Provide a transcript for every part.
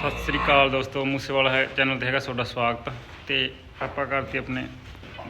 ਸਤਿ ਸ੍ਰੀ ਅਕਾਲ ਦੋਸਤੋ, ਮੂਸੇਵਾਲਾ ਹੈ ਚੈਨਲ ਤੇ ਹੈਗਾ ਤੁਹਾਡਾ ਸਵਾਗਤ। ਤੇ ਆਪਾਂ ਕਰਤੀ ਆਪਣੇ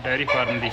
ਡੈਰੀ ਫਾਰਮ ਦੀ।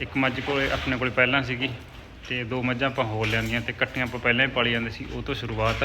ਇੱਕ ਮੱਝ ਕੋਲੇ ਆਪਣੇ ਕੋਲੇ ਪਹਿਲਾਂ ਸੀਗੀ, ਤੇ ਦੋ ਮੱਝਾਂ ਆਪਾਂ ਹੋਰ ਲਿਆਂਦੀਆਂ ਤੇ ਕੱਟੀਆਂ ਆਪਾਂ ਪਹਿਲਾਂ ਹੀ ਪਾਲੀ ਜਾਂਦੇ ਸੀ, ਉਹ ਤੋਂ ਸ਼ੁਰੂਆਤ।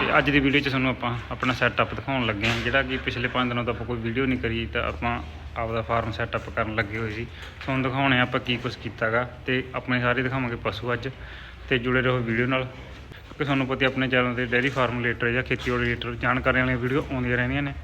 ਤੇ ਅੱਜ ਦੀ ਵੀਡੀਓ 'ਚ ਤੁਹਾਨੂੰ ਆਪਾਂ ਆਪਣਾ ਸੈਟਅਪ ਦਿਖਾਉਣ ਲੱਗੇ ਹਾਂ, ਜਿਹੜਾ ਕਿ ਪਿਛਲੇ 5 ਦਿਨਾਂ ਤੋਂ ਆਪਾਂ ਕੋਈ ਵੀਡੀਓ ਨਹੀਂ ਕਰੀ, ਤਾਂ ਆਪਾਂ ਆਪਦਾ ਫਾਰਮ ਸੈਟਅਪ ਕਰਨ ਲੱਗੇ ਹੋਏ ਸੀ। ਤੁਹਾਨੂੰ ਦਿਖਾਉਣੇ ਆਪਾਂ ਕੀ ਕੁਝ ਕੀਤਾਗਾ, ਤੇ ਆਪਣੇ ਸਾਰੇ ਦਿਖਾਵਾਂਗੇ ਪਸ਼ੂ ਅੱਜ। ਤੇ ਜੁੜੇ ਰਹੋ ਵੀਡੀਓ ਨਾਲ। ਕਿਉਂਕਿ ਤੁਹਾਨੂੰ ਪਤਾ ਆਪਣੇ ਚੈਨਲ ਤੇ ਡੇਅਰੀ ਫਾਰਮ ਰਿਲੇਟਡ ਜਾਂ ਖੇਤੀਬਾੜੀ ਰਿਲੇਟਡ ਜਾਣਕਾਰੀਆਂ ਵਾਲੀਆਂ ਵੀਡੀਓ ਆਉਂਦੀਆਂ ਰਹਿੰਦੀਆਂ ਨੇ।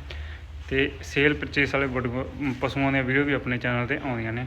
ਤੇ ਸੇਲ ਪਰਚੇਸ ਵਾਲੇ ਬੜ- ਪਸ਼ੂਆਂ ਦੀਆਂ ਵੀਡੀਓ ਵੀ ਆਪਣੇ ਚੈਨਲ ਤੇ ਆਉਂਦੀਆਂ ਨੇ।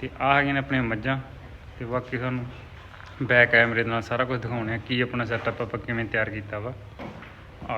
ਤੇ ਆਹ ਹੈਗੀਆਂ ਨੇ ਆਪਣੀਆਂ ਮੱਝਾਂ। ਤੇ ਬਾਕੀ ਤੁਹਾਨੂੰ ਬੈਕ ਕੈਮਰੇ ਦੇ ਨਾਲ ਸਾਰਾ ਕੁਝ ਦਿਖਾਉਣੇ ਆ, ਕੀ ਆਪਣਾ ਸੈਟਅਪ ਆਪਾਂ ਕਿਵੇਂ ਤਿਆਰ ਕੀਤਾ ਵਾ।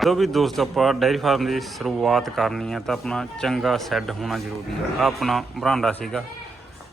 ਜਦੋਂ ਵੀ ਦੋਸਤ, ਆਪਾਂ ਡੇਅਰੀ ਫਾਰਮ ਦੀ ਸ਼ੁਰੂਆਤ ਕਰਨੀ ਆ ਤਾਂ ਆਪਣਾ ਚੰਗਾ ਸੈੱਡ ਹੋਣਾ ਜ਼ਰੂਰੀ ਆ। ਆਹ ਆਪਣਾ ਬਰਾਂਡਾ ਸੀਗਾ।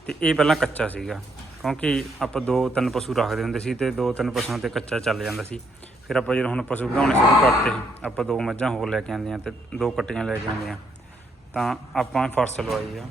ਤੇ ਇਹ ਪਹਿਲਾਂ ਕੱਚਾ ਸੀਗਾ। ਕਿਉਂਕਿ ਆਪਾਂ ਦੋ ਤਿੰਨ ਪਸ਼ੂ ਰੱਖਦੇ ਹੁੰਦੇ ਸੀ ਤੇ ਦੋ ਤਿੰਨ ਪਸ਼ੂਆਂ ਤੇ ਕੱਚਾ ਚੱਲ ਜਾਂਦਾ ਸੀ। ਫਿਰ ਆਪਾਂ ਜਦੋਂ ਹੁਣ ਪਸ਼ੂ ਵਧਾਉਣੇ ਸ਼ੁਰੂ ਕਰਤੇ, ਆਪਾਂ ਦੋ ਮੱਝਾਂ ਹੋਰ ਲੈ ਕੇ ਆਂਦੀਆਂ ਤੇ ਦੋ ਕੱਟੀਆਂ ਲੈ ਕੇ ਆਂਦੀਆਂ ਤਾਂ ਆਪਾਂ ਫਰਸ਼ ਲਵਾਈ ਆ।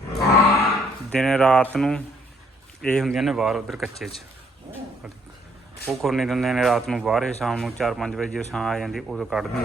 ਦਿਨ ਰਾਤ ਨੂੰ ਇਹ ਹੁੰਦੀਆਂ ਨੇ ਬਾਹਰ ਉਧਰ ਕੱਚੇ 'ਚ। ਉਹ ਖੁਰਨੀ ਦਿੰਦੇ ਨੇ ਰਾਤ ਨੂੰ ਬਾਹਰ, ਇਹ ਸ਼ਾਮ ਨੂੰ 4-5 ਵਜੇ ਜਦੋਂ ਛਾਂ ਆ ਜਾਂਦੀ, ਉਦੋਂ ਕੱਢ ਦਿੰਦੇ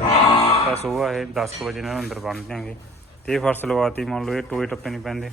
ਤਾਂ ਸੁਬਾਹ ਇਹ 10 ਕੁ ਵਜੇ ਨਾਲ ਅੰਦਰ ਬੰਨ ਦਿਆਂਗੇ। ਤੇ ਇਹ ਫਰਸ਼ ਲਵਾਤੀ, ਮੰਨ ਲਓ ਇਹ ਟੋਏ ਟੱਪੇ ਨਹੀਂ ਪੈਂਦੇ।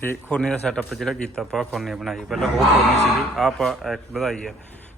ਤੇ ਖੁਰਨੀ ਦਾ ਸੈਟਅਪ ਜਿਹੜਾ ਕੀਤਾ ਆਪਾਂ ਖੁਰਨੀ ਬਣਾਈ। ਪਹਿਲਾਂ ਉਹ ਖੁਰਨੀ ਸੀਗੀ, ਆਹ ਆਪਾਂ ਇੱਕ ਵਧਾਈ ਹੈ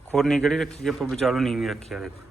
ਖੁਰਨੀ ਕਿਹੜੀ ਰੱਖੀ ਕਿ ਆਪਾਂ ਵਿਚਾਲੋ ਨੀਵੀਂ ਰੱਖੀ ਆ, ਦੇਖੋ।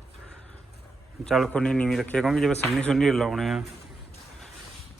ਵਿਚਾਲੋ ਖੁਰਨੀ ਨੀਵੀਂ ਰੱਖੀ ਕਿਉਂਕਿ ਜਦੋਂ ਸੰਨੀ ਸੁੰਨੀ ਲਾਉਣੇ ਆ,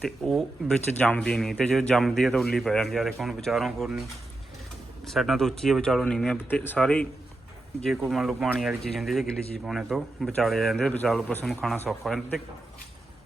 ਤੇ ਉਹ ਵਿੱਚ ਜੰਮਦੀ ਨਹੀਂ। ਤੇ ਜਦੋਂ ਜੰਮਦੀ ਹੈ ਤਾਂ ਉੱਲੀ ਪੈ ਜਾਂਦੀ ਆ, ਦੇਖੋ ਹੁਣ ਵਿਚਾਰੋਂ ਖੁਰਨੀ ਸਾਈਡਾਂ ਤੋਂ ਉੱਚੀ ਹੈ ਵਿਚਾਲੋ ਨੀਵੀਂ ਆ। ਤੇ ਸਾਰੀ ਜੇ ਕੋਈ ਮੰਨ ਲਓ ਪਾਣੀ ਵਾਲੀ ਚੀਜ਼ ਹੁੰਦੀ ਜਾਂ ਗਿੱਲੀ ਚੀਜ਼ ਪਾਉਣੇ ਤੋਂ ਵਿਚਾਲੇ ਆ ਜਾਂਦੇ ਵਿਚਾਲੋ ਪਸ਼ੂ ਨੂੰ ਖਾਣਾ ਸੌਖਾ ਹੋ ਜਾਂਦਾ। ਤੇ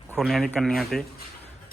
ਖੁਰਨੀਆਂ ਦੀ ਕੰਨੀਆਂ ਤੇ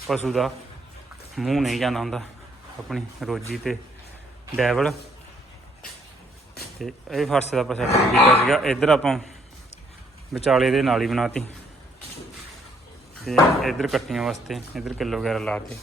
ਪਸ਼ੂ ਦਾ ਮੂੰਹ ਨਹੀਂ ਜਾਂਦਾ ਹੁੰਦਾ। ਆਪਣੀ ਰੋਜੀ ਤੇ ਡੈਵਲ। ਤੇ ਇਹ ਫਰਸ਼ ਦਾ ਆਪਾਂ ਕੀਤਾ ਸੀਗਾ। ਇੱਧਰ ਆਪਾਂ ਵਿਚਾਲੇ ਦੇ ਨਾਲੀ ਬਣਾਤੀ। ਤੇ ਇੱਧਰ ਕੱਟੀਆਂ ਵਾਸਤੇ ਇੱਧਰ ਕਿੱਲੋ ਵਗੈਰਾ ਲਾਤੇ।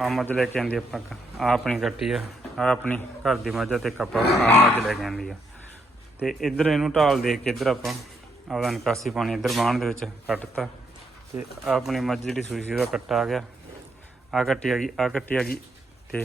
ਆ ਮੱਝ ਲੈ ਕੇ ਆਂਦੀ ਆਪਾਂ ਆ ਆਪਣੀ ਕੱਟੀ ਆ। ਆ ਆਪਣੀ ਘਰ ਦੀ ਮੱਝ ਤੇ ਕੱਪਾ ਆ ਮੱਝ ਲੈ ਕੇ ਆਂਦੀ ਆ। ਤੇ ਇੱਧਰ ਇਹਨੂੰ ਢਾਲ ਦੇ ਕੇ ਇੱਧਰ ਆਪਾਂ ਆਪਦਾ ਨਿਕਾਸੀ ਪਾਣੀ ਇੱਧਰ ਬਾਣ ਦੇ ਵਿੱਚ ਕੱਟਤਾ ਤੇ ਆਹ ਆਪਣੀ ਮੱਝ ਜਿਹੜੀ ਸੂਈ ਸੀ ਉਹਦਾ ਕੱਟਾ ਆ ਗਿਆ। ਆ ਕੱਟੀ ਆ ਗਈ, ਆ ਕੱਟੀ ਆ ਗਈ ਤੇ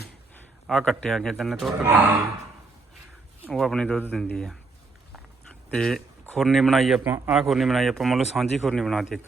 ਆ ਕੱਟਿਆ ਗਿਆ ਤਿੰਨ ਤੋਂ ਗਈਆਂ ਉਹ ਆਪਣੀ ਦੁੱਧ ਦਿੰਦੀ ਆ। ਤੇ ਖੁਰਨੀ ਬਣਾਈ ਆਪਾਂ, ਆ ਖੁਰਨੀ ਬਣਾਈ ਆਪਾਂ ਮੰਨ ਲਓ ਸਾਂਝੀ ਖੁਰਨੀ ਬਣਾਤੀ ਇੱਕ।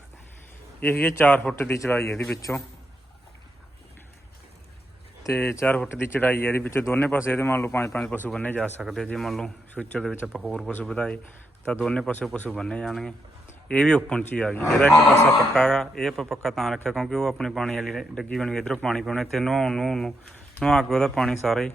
ਇਹ ਹੈਗੀ 4 ਫੁੱਟ ਦੀ ਚੜਾਈ ਇਹਦੇ ਵਿੱਚੋਂ। ਤੇ 4 ਫੁੱਟ ਦੀ ਚੜਾਈ ਹੈ ਇਹਦੇ ਵਿੱਚੋਂ ਦੋਨੇ ਪਾਸੇ ਇਹਦੇ ਮੰਨ ਲਓ ਪੰਜ ਪੰਜ ਪਸ਼ੂ ਬੰਨੇ ਜਾ ਸਕਦੇ ਜੇ ਮੰਨ ਲਓ ਫਿਊਚਰ ਦੇ ਵਿੱਚ ਆਪਾਂ ਹੋਰ ਪਸ਼ੂ ਵਧਾਏ, ਤਾਂ ਦੋਨੇ ਪਾਸੇ ਪਸ਼ੂ ਬੰਨੇ ਜਾਣਗੇ। ਇਹ ਵੀ ਓਪਨ ਚ ਹੀ ਆ ਗਈ। ਇਹਦਾ ਇੱਕ ਪਾਸਾ ਪੱਕਾ ਹੈਗਾ। ਇਹ ਆਪਾਂ ਪੱਕਾ ਤਾਂ ਰੱਖਿਆ ਕਿਉਂਕਿ ਉਹ ਆਪਣੀ ਪਾਣੀ ਵਾਲੀ ਡੱਗੀ ਬਣੀ ਗਈ ਇਧਰੋਂ ਪਾਣੀ ਪਾਉਣਾ। ਇੱਥੇ ਨਹਾਉਣ ਨੂੰ ਨੂੰ। ਨਹਾ ਕੇ ਉਹਦਾ ਪਾਣੀ ਸਾਰਾ ਹੀ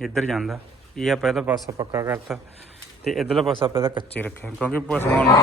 ਇੱਧਰ ਜਾਂਦਾ। ਇਹ ਆਪਾਂ ਇਹਦਾ ਪਾਸਾ ਪੱਕਾ ਕਰਤਾ। ਤੇ ਇਧਰਲਾ ਪਾਸਾ ਆਪਾਂ ਇਹਦਾ ਕੱਚੇ ਰੱਖਿਆ। ਕਿਉਂਕਿ ਪਸ਼ੂਆਂ ਨੂੰ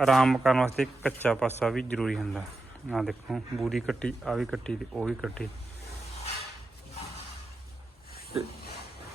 ਆਰਾਮ ਕਰਨ ਵਾਸਤੇ ਕੱਚਾ ਪਾਸਾ ਵੀ ਜ਼ਰੂਰੀ ਹੁੰਦਾ। ਆ ਦੇਖੋ, ਬੂਰੀ ਕੱਟੀ ਆ ਵੀ ਕੱਟੀ ਤੇ ਉਹ ਵੀ ਕੱਟੀ।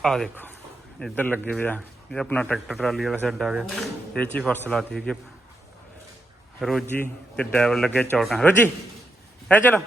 ਆ ਦੇਖੋ, ਇੱਧਰ ਲੱਗੇ ਹੋਏ ਇਹ ਆਪਣਾ ਟਰੈਕਟਰ ਟਰਾਲੀ ਵਾਲਾ ਸੈੱਡ ਆ ਗਿਆ। ਇਹ ਚ ਹੀ ਫਰਸ਼ ਲਾਤੀ ਹੈਗੀ ਆਪਾਂ। ਰੋਜੀ ਤੇ ਡਰਾਈਵਰ ਲੱਗੇ ਚੌੜਕਾਂ ਰੋਜੀ ਹੈ ਚਲੋ।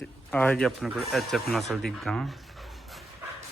ਤੇ ਆ ਜੀ ਆਪਣੇ ਕੋਲ ਐਚਐਫ ਨਸਲ ਦੀ ਗਾਂ।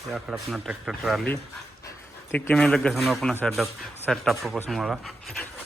ਤੇ ਆਹ ਆਪਣਾ ਟਰੈਕਟਰ, ਟਰਾਲੀ। ਤੇ ਕਿਵੇਂ ਲੱਗਾ ਤੁਹਾਨੂੰ ਆਪਣਾ ਸੈਟਅਪ ਸੈਟਅਪ ਪਸ਼ੂਆਂ ਵਾਲਾ?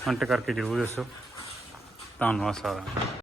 ਕਮੈਂਟ ਕਰਕੇ ਜਰੂਰ ਦੱਸੋ। ਧੰਨਵਾਦ ਸਾਰਾ